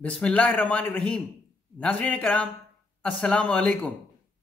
बिस्मिल्लाहिर्रहमानिर्रहीम। नाजरीन कराम अस्सलाम वालेकुम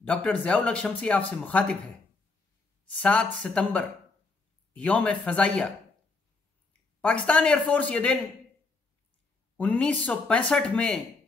डॉक्टर जयाउल शमसी आपसे मुखातिब है। सात सितंबर, योम फ़जाइया। पाकिस्तान एयरफोर्स ये दिन 1965 में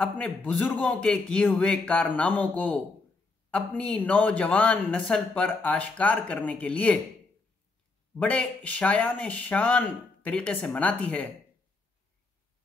अपने बुज़ुर्गों के किए हुए कारनामों को अपनी नौजवान नस्ल पर आश्कार करने के लिए बड़े शायान शान तरीके से मनाती है।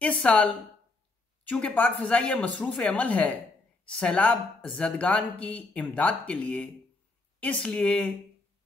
इस साल, चूँकि पाक फिजाइया मसरूफ़ अमल है, सैलाब जदगान की इमदाद के लिए, इसलिए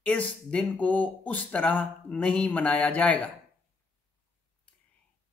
इस दिन को उस तरह नहीं मनाया जाएगा।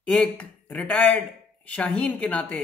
एक रिटायर्ड शाहीन के नाते,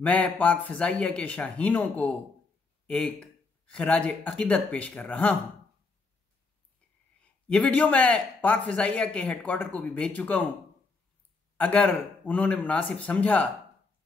मैं पाक फिजाइया के शाहीनों को एक खराज अकीदत पेश कर रहा हूँ। यह वीडियो मैं पाक फिजाइया के हेडक्वार्टर को भी भेज चुका हूँ। अगर उन्होंने मुनासिब समझा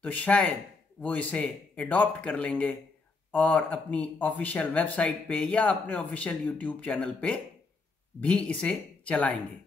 तो शायद वो इसे एडॉप्ट कर लेंगे और अपनी ऑफिशियल वेबसाइट पे या अपने ऑफिशियल यूट्यूब चैनल पे भी इसे चलाएँगे।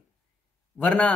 वरना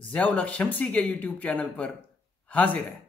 जयाउल शमसी के यूट्यूब चैनल पर हाजिर है।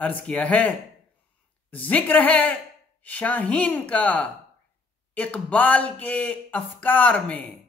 अर्ज़ किया है, ज़िक्र है शाहीन का इकबाल के अफकार में।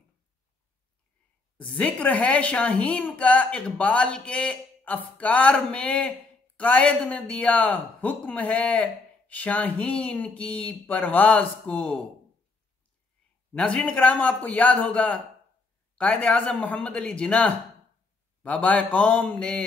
ज़िक्र है शाहीन का इकबाल के अफकार में, कायद ने दिया हुक्म है शाहीन की परवाज को। नाजरीन कराम, आपको याद होगा, कायद आज़म मोहम्मद अली जिना बाबा कौम ने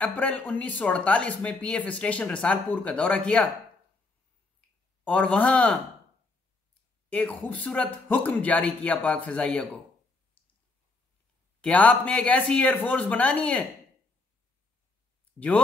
अप्रैल 1948 में पीएफ स्टेशन रसालपुर का दौरा किया और वहाँ एक खूबसूरत हुक्म जारी किया पाक फिजाइया को। कि आपने एक ऐसी एयरफोर्स बनानी है जो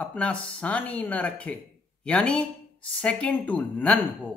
अपना सानी न रखे, यानी सेकंड टू नन हो।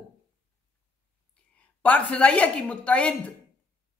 पाक फिजाइया की मुतद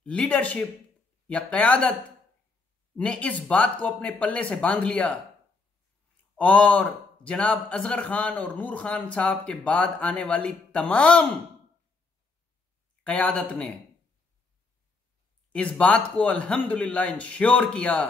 लीडरशिप या कयादत ने इस बात को अपने पल्ले से बाँध लिया। और जनाब असगर खान और नूर खान साहब के बाद आने वाली तमाम कयादत ने इस बात को अल्हम्दुलिल्लाह इंश्योर किया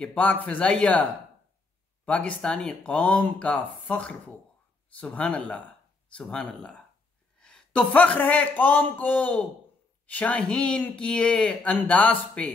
कि पाक फिजाइया, पाकिस्तानी कौम का फख्र हो। सुबहान अल्लाह सुबहान अल्लाह तो फख्र है कौम को शाहीन किए अंदाज पे।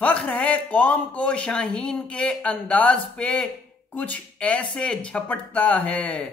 फख्र है कौम को शाहीन के अंदाज पे कुछ ऐसे झपटता है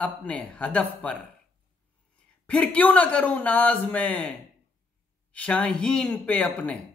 अपने हदफ पर। फिर क्यों ना करूँ नाज में? शाहीन पे अपने।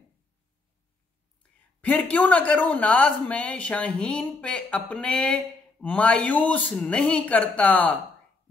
फिर क्यों ना करूँ नाज में शाहीन पे अपने, मायूस नहीं करता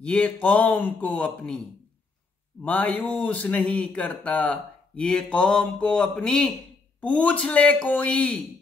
ये कौम को अपनी। मायूस नहीं करता ये कौम को अपनी। पूछ ले कोई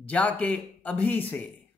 जाके अभी से।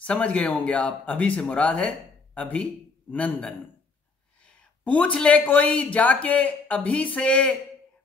समझ गए होंगे आप, अभी से मुराद है, अभी नंदन। पूछ ले कोई जाके अभी से,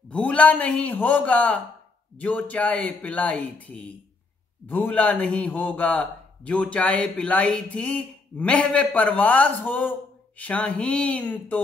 भूला नहीं होगा जो चाय पिलाई थी। भूला नहीं होगा जो चाय पिलाई थी। महवे परवाज हो, शाहीन तो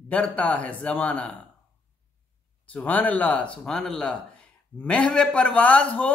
डरता है जमाना। सुबहान अल्लाह सुबहान अल्लाह महवे परवाज हो,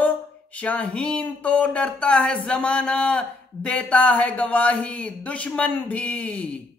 शाहीन तो डरता है जमाना। देता है गवाही, दुश्मन भी।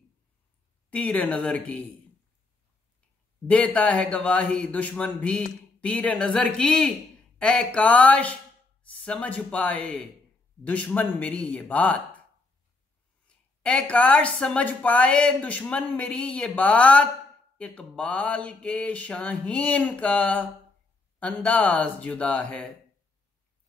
तीर नज़र की। देता है गवाही दुश्मन भी तीर नज़र की। ए काश समझ पाए दुश्मन मेरी ये बात। ए काश समझ पाए दुश्मन मेरी ये बात। इकबाल के शाहीन का अंदाज जुदा है।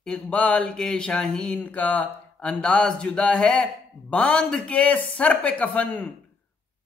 इकबाल के शाहीन का अंदाज जुदा है। बाँध के सर पे कफन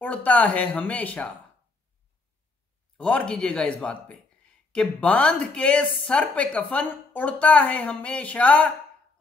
उड़ता है हमेशा। गौर कीजिएगा इस बात पे कि बाँध के सर पे कफन उड़ता है हमेशा।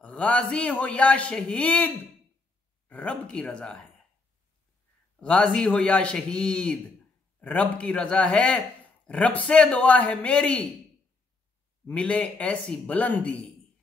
गाजी हो या शहीद, रब की रजा है। गाजी हो या शहीद, रब की रजा है। रब से दुआ है मेरी, मिले ऐसी बुलंदी।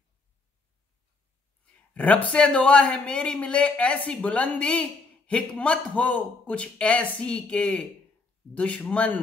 रब से दुआ है मेरी, मिले ऐसी बुलंदी। हिकमत हो कुछ ऐसी के दुश्मन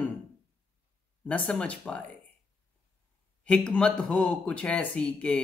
न समझ पाए। हिकमत हो कुछ ऐसी के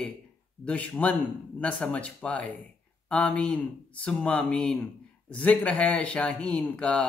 दुश्मन न समझ पाए। आमीन सुम्मामीन ज़िक्र है शाहीन का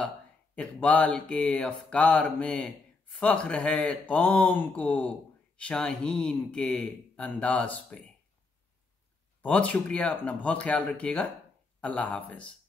इकबाल के अफकार में। फ़ख्र है कौम को शाहीन के अंदाज पे। बहुत शुक्रिया, अपना बहुत ख्याल रखिएगा। अल्लाह हाफिज़।